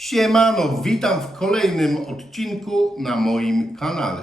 Siemano, witam w kolejnym odcinku na moim kanale.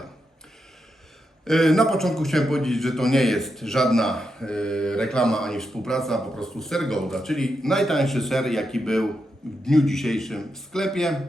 Yy, Na początku chciałem powiedzieć, że to nie jest żadna yy, reklama ani współpraca, po prostu ser Golda, czyli najtańszy ser, jaki był w dniu dzisiejszym w sklepie.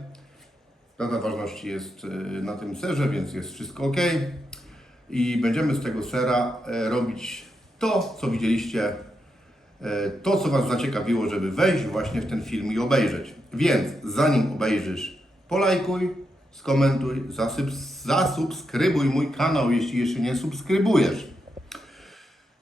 Data ważności jest yy, na tym serze, więc jest wszystko ok. I będziemy z tego sera e, robić to, co widzieliście E, to, co Was zaciekawiło, żeby wejść właśnie w ten film i obejrzeć. Więc zanim obejrzysz, polajkuj, skomentuj, zasubskrybuj mój kanał, jeśli jeszcze nie subskrybujesz.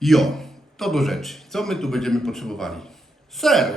Jo, to do rzeczy. Co my tu będziemy potrzebowali? Ser,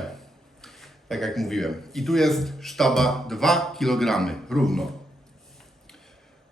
tak jak mówiłem. I tu jest sztaba 2 kg równo.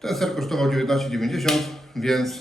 Ten ser kosztował 19,90, więc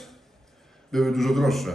były dużo droższe.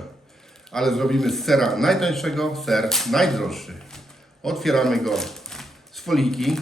Ale zrobimy z sera najtańszego, ser najdroższy. Otwieramy go z foliki.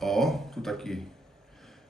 O, tu taki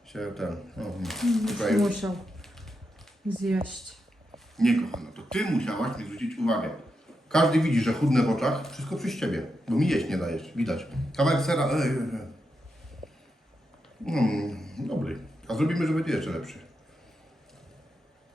się ten. O, tutaj. Musiał zjeść. Nie, kochana, to ty musiałaś mi zwrócić uwagę. Każdy widzi, że chudne w oczach, wszystko przez ciebie, bo mi jeść nie dajesz, widać. Kawałek sera, ej, ej, ej. Mm, dobry. A zrobimy, że będzie jeszcze lepszy.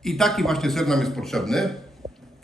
I taki właśnie ser nam jest potrzebny,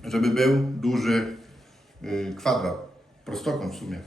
żeby był duży yy, kwadrat, prostokąt w sumie.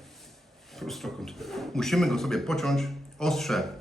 Prostokąt. Musimy go sobie pociąć ostrze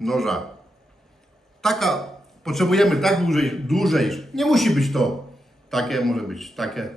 noża taka, potrzebujemy tak dłużej, dłużej, nie musi być to takie, może być takie,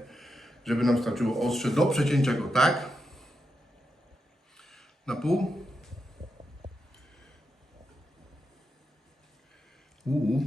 żeby nam starczyło ostrze do przecięcia go tak, na pół. Uuu.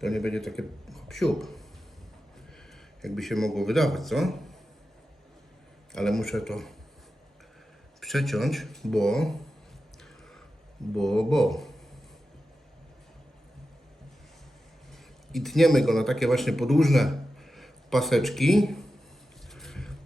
To nie będzie takie siup, jakby się mogło wydawać, co? Ale muszę to przeciąć, bo bo, bo. I tniemy go na takie właśnie podłużne paseczki.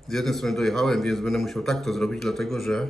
Z jednej strony dojechałem, więc będę musiał tak to zrobić, dlatego że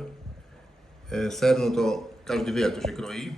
e, ser, no to każdy wie jak to się kroi.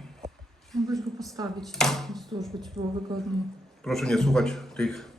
Mógłbyś go postawić tak, wzdłuż, by ci było wygodniej. Proszę nie słuchać tych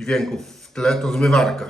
dźwięków w tle, to zmywarka.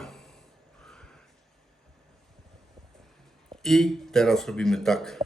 I teraz robimy tak.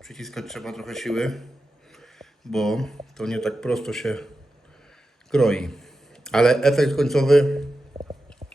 Przyciskać trzeba trochę siły, bo to nie tak prosto się kroi. Ale efekt końcowy,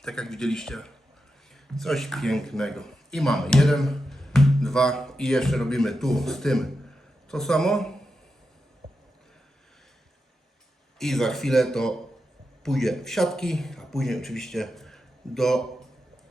tak jak widzieliście, coś pięknego. I mamy jeden, dwa i jeszcze robimy tu z tym to samo. I za chwilę to pójdzie w siatki, a później oczywiście do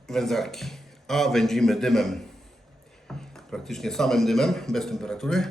wędzarki. A wędzimy dymem, praktycznie samym dymem, bez temperatury.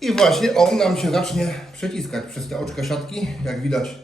I właśnie on nam się zacznie przeciskać przez te oczka siatki, jak widać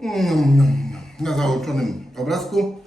mm, na załączonym obrazku.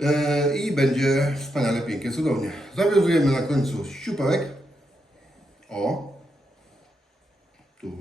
E, I będzie wspaniale, pięknie, cudownie. Zawiązujemy na końcu siupełek. O, tu.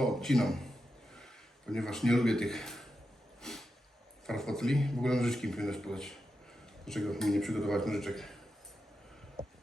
To odcinam, ponieważ nie lubię tych farfocli. W ogóle nożyczki mi powinnaś podać. Dlaczego mi nie przygotować nożyczek?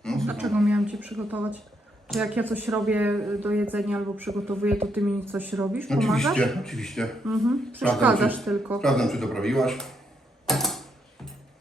No. Dlaczego miałam Ci przygotować? Czy jak ja coś robię do jedzenia albo przygotowuję, to Ty mi coś robisz? Pomagasz? Oczywiście, oczywiście. Mhm. Sprawdzam, Przeszkadzasz czy- tylko. Sprawdzam, czy doprawiłaś.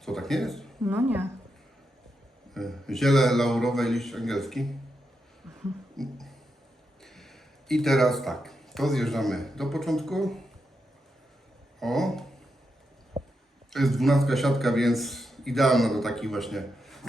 Co, tak nie jest? No nie. Y, Ziele laurowe i liść angielski. I teraz tak, to zjeżdżamy do początku. O. To jest dwunastka siatka, więc idealna do takich właśnie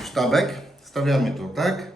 sztabek. Stawiamy to tak.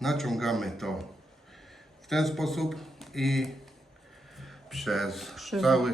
Naciągamy to w ten sposób i przez cały.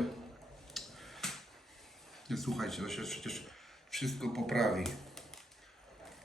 Nie słuchajcie, to się przecież wszystko poprawi.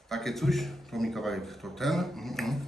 Takie coś, to mi kawałek, to ten. Mhm.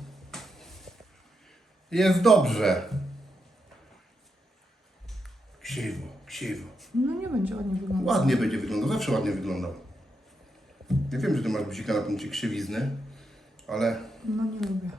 Jest dobrze. Krzywo, krzywo. No nie będzie ładnie wyglądać. Ładnie będzie wyglądał, zawsze ładnie wyglądał. Ja wiem, że ty masz bzika na punkcie krzywizny, ale No nie lubię.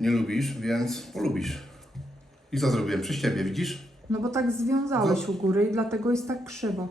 nie lubisz, więc polubisz. I co zrobiłem? Przez ciebie, widzisz? No bo tak związałeś u góry i dlatego jest tak krzywo.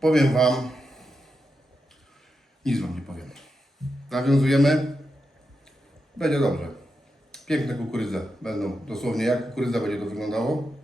Powiem Wam, nic Wam nie powiem. Nawiązujemy, będzie dobrze. Piękne kukurydze będą, dosłownie jak kukurydza będzie to wyglądało,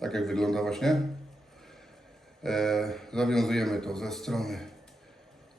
tak jak wygląda właśnie. E, zawiązujemy to ze strony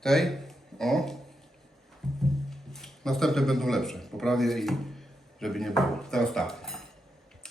tej. O. Następne będą lepsze. Poprawię i żeby nie było. Teraz tak.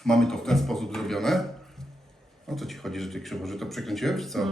Mamy to w ten sposób zrobione. O co Ci chodzi, że Ty krzywo, że to przekręciłem, czy co?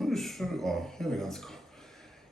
No już, o, elegancko.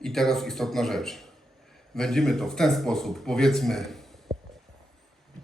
I teraz istotna rzecz. Będziemy to w ten sposób, powiedzmy,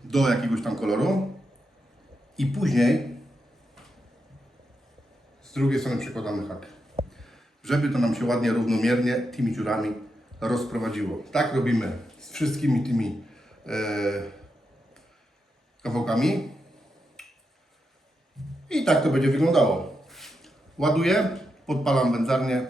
do jakiegoś tam koloru i później z drugiej strony przykładamy hak. Żeby to nam się ładnie, równomiernie tymi dziurami rozprowadziło. Tak robimy z wszystkimi tymi e, kawałkami. I tak to będzie wyglądało. Ładuję, podpalam wędzarnię.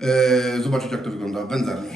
E, zobaczyć jak to wygląda w wędzarni.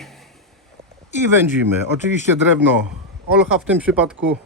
I wędzimy. Oczywiście drewno olcha w tym przypadku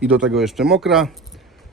i do tego jeszcze mokra.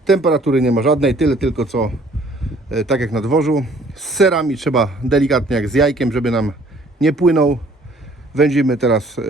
Temperatury nie ma żadnej, tyle tylko co e, tak jak na dworzu. Z serami trzeba delikatnie jak z jajkiem, żeby nam nie płynął. Wędzimy teraz e,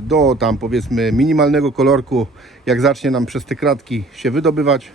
do tam powiedzmy minimalnego kolorku, jak zacznie nam przez te kratki się wydobywać.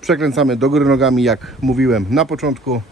Przekręcamy do góry nogami, jak mówiłem na początku.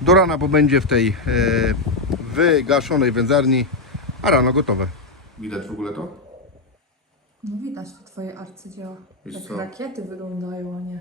Do rana pobędzie w tej e, wygaszonej wędzarni, a rano gotowe. Widać w ogóle to? No widać to twoje arcydzieła. Wiesz Jak co? rakiety wyglądają, a nie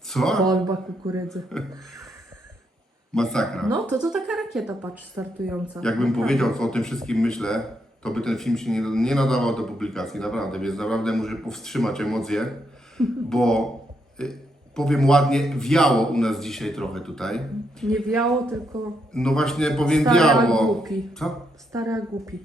Co? kolba kukurydzy. Masakra. No to to taka rakieta, patrz, startująca. Jakbym Naprawdę. powiedział, co o tym wszystkim myślę, to by ten film się nie, nie nadawał do publikacji, naprawdę, więc naprawdę muszę powstrzymać emocje, bo y, powiem ładnie, wiało u nas dzisiaj trochę tutaj. Nie wiało, tylko No właśnie powiem stary, a wiało. głupi. Co? Stary, a głupi.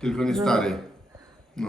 Tylko nie No. stary. No.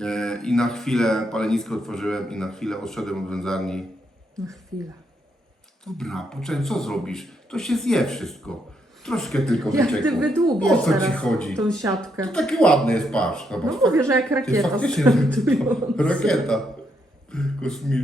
E, I na chwilę palenisko otworzyłem i na chwilę odszedłem od wędzarni. Na chwilę. Dobra, poczekaj, co zrobisz? To się zje wszystko. Troszkę tylko Jak wyciekło. ty wydłubiesz O co teraz ci chodzi? tą siatkę? To taki ładny jest, patrz. Zobacz. No mówię, że jak rakieta faktycznie- startująca. Rakieta.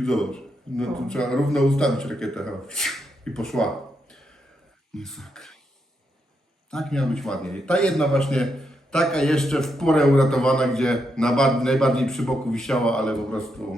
Zobacz. No tu O. trzeba równo ustawić rakietę. I poszła. Masakra. Tak miała być ładnie. Ta jedna właśnie, taka jeszcze w porę uratowana, gdzie na bar- najbardziej przy boku wisiała, ale po prostu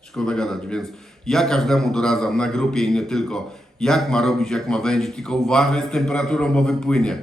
szkoda gadać. Więc ja każdemu doradzam na grupie i nie tylko, jak ma robić, jak ma wędzić, tylko uważaj z temperaturą, bo wypłynie.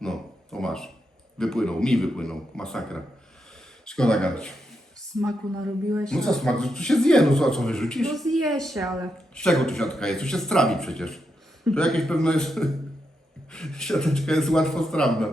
No, to masz. Wypłynął, mi wypłynął. Masakra. Szkoda gadać. Smaku narobiłeś. No co smak, to się zje, no co, co wyrzucisz? No zje się, ale Z czego tu siatka jest? To się strawi przecież. To jakieś pewno jest... Siateczka jest łatwo strawna.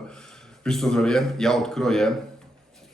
Wiesz co zrobię? Ja odkroję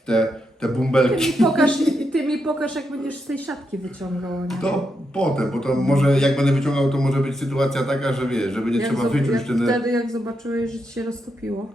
te, te ty bąbelki. mi pokaż, ty mi pokaż jak będziesz z tej siatki wyciągał. a Nie? To potem, bo to może jak będę wyciągał, to może być sytuacja taka, że wiesz, że będzie jak trzeba zob- wyciąć jak ten... Wtedy jak zobaczyłeś, że ci się roztopiło.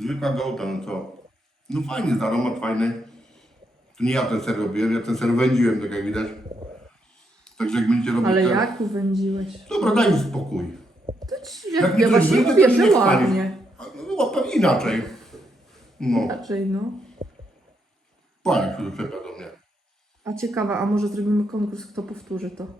Zwykła gołta, no co? No fajny, jest aromat fajny. To nie ja ten ser robiłem, ja ten ser wędziłem, tak jak widać. Także jak będziecie robić Ale ten... jak uwędziłeś? Dobra, daj mi spokój. To ci, Jak ja, mi ja coś właśnie wyjdzie, mówię, to mnie że ładnie. A, No łapę inaczej. No, Raczej no. pani się doczepia do mnie. A ciekawa, a może zrobimy konkurs, kto powtórzy to?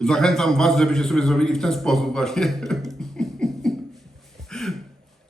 Zachęcam Was, żebyście sobie zrobili w ten sposób właśnie.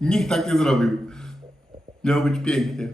Nikt tak nie zrobił. Miało być pięknie.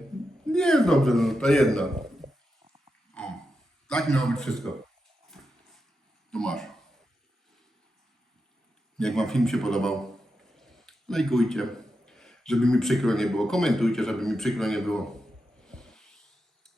Nie jest dobrze, no, ta jedna. O, tak miało być wszystko. To masz. Jak Wam film się podobał, lajkujcie, żeby mi przykro nie było. Komentujcie, żeby mi przykro nie było.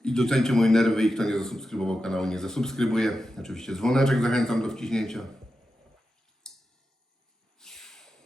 I docencie moje nerwy i kto nie zasubskrybował kanału, nie zasubskrybuje. Oczywiście dzwoneczek zachęcam do wciśnięcia.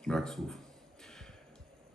Brak słów.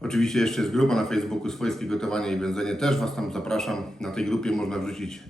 Oczywiście jeszcze jest grupa na Facebooku Swojskie Gotowanie i Wędzenie. Też Was tam zapraszam. Na tej grupie można wrzucić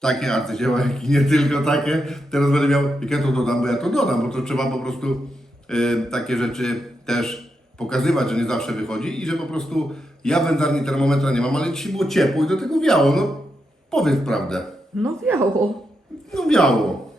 takie arcydzieła, jak i nie tylko takie. Teraz będę miał, jak ja to dodam, bo ja to dodam, bo to trzeba po prostu y, takie rzeczy też pokazywać, że nie zawsze wychodzi i że po prostu ja wędzarni termometra nie mam, ale dzisiaj było ciepło i do tego wiało. No powiedz prawdę. No wiało. No wiało.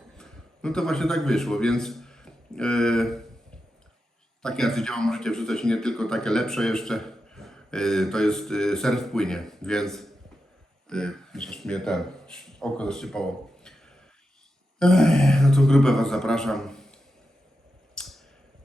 No to właśnie tak wyszło, więc yy, takie arcydzieła możecie wrzucać nie tylko takie lepsze jeszcze. Yy, to jest yy, ser w płynie, więc yy, jeszcze mnie ten oko zaszczypało. Ech, na tą grupę Was zapraszam.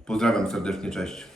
Pozdrawiam serdecznie, cześć.